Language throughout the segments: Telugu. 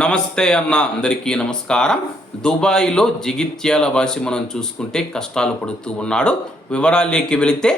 నమస్తే అన్న అందరికీ నమస్కారం. దుబాయ్లో జగిత్యాల భాష మనం చూసుకుంటే కష్టాలు పడుతూ ఉన్నాడు. వివరాల్లోకి వెళితే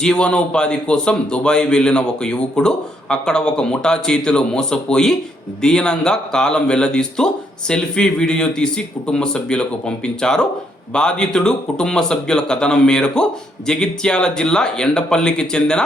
జీవనోపాధి కోసం దుబాయ్ వెళ్ళిన ఒక యువకుడు అక్కడ ఒక ముఠా చేతిలో మోసపోయి దీనంగా కాలం వెల్లదీస్తూ సెల్ఫీ వీడియో తీసి కుటుంబ సభ్యులకు పంపించారు. బాధితుడు కుటుంబ సభ్యుల కథనం మేరకు జగిత్యాల జిల్లా ఎండపల్లికి చెందిన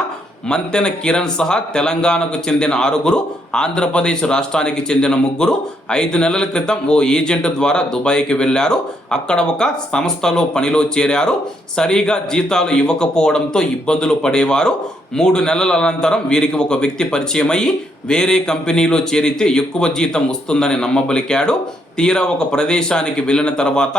మంతెన కిరణ్ సహా తెలంగాణకు చెందిన ఆరుగురు ఆంధ్రప్రదేశ్ రాష్ట్రానికి చెందిన ముగ్గురు ఐదు నెలల క్రితం ఓ ఏజెంట్ ద్వారా దుబాయ్కి వెళ్ళారు. అక్కడ ఒక సంస్థలో పనిలో చేరారు. సరిగా జీతాలు ఇవ్వకపోవడంతో ఇబ్బందులు పడేవారు. మూడు నెలల అనంతరం వీరికి ఒక వ్యక్తి పరిచయం అయ్యి వేరే కంపెనీలో చేరితే ఎక్కువ జీతం వస్తుందని నమ్మబలికాడు. తీరా ఒక ప్రదేశానికి వెళ్ళిన తర్వాత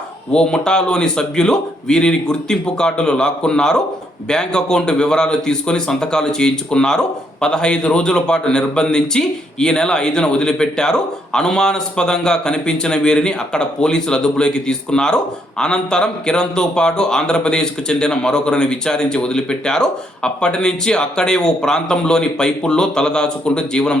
ఓ ముఠాలోని సభ్యులు వీరిని గుర్తింపు కార్డులు లాక్కున్నారు. బ్యాంక్ అకౌంట్ వివరాలు తీసుకొని సంతకాలు చేయించుకున్నారు. పదహైదు రోజుల పాటు నిర్బంధించి ఈ నెల ఐదున వదిలిపెట్టారు. అనుమానాస్పదంగా కనిపించిన వీరిని అక్కడ పోలీసులు అదుపులోకి తీసుకున్నారు. అనంతరం కిరణ్తో పాటు ఆంధ్రప్రదేశ్కు చెందిన మరొకరిని విచారించి వదిలిపెట్టారు. అప్పటి నుంచి అక్కడే ఓ ప్రాంతంలోని పైపుల్లో తలదాచుకుంటూ జీవనం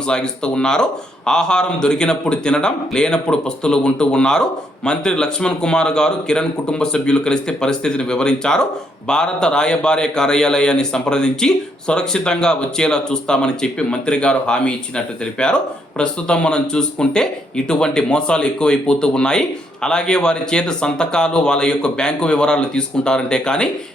సాగిస్తూ ఉన్నారు. ఆహారం దొరికినప్పుడు తినడం లేనప్పుడు పుస్తకం పస్తులు ఉంటూ ఉన్నారు. మంత్రి లక్ష్మణ్ కుమార్ గారు కిరణ్ కుటుంబ సభ్యులు కలిస్తే పరిస్థితిని వివరించారు. భారత రాయబార్య కార్యాలయాన్ని సంప్రదించి సురక్షితంగా వచ్చేలా చూస్తామని చెప్పి మంత్రి గారు హామీ ఇచ్చినట్టు తెలిపారు. ప్రస్తుతం మనం చూసుకుంటే ఇటువంటి మోసాలు ఎక్కువైపోతూ ఉన్నాయి. అలాగే వారి చేతి సంతకాలు వాళ్ళ యొక్క బ్యాంకు వివరాలు తీసుకుంటారంటే కానీ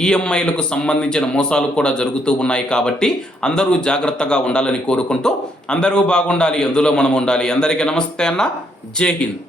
ఈఎంఐలకు సంబంధించిన మోసాలు కూడా జరుగుతూ ఉన్నాయి కాబట్టి అందరూ జాగ్రత్తగా ఉండాలని కోరుకుంటూ అందరూ బాగుండాలి అందులో మనం ఉండాలి. అందరికీ నమస్తే అన్న. జై హింద్.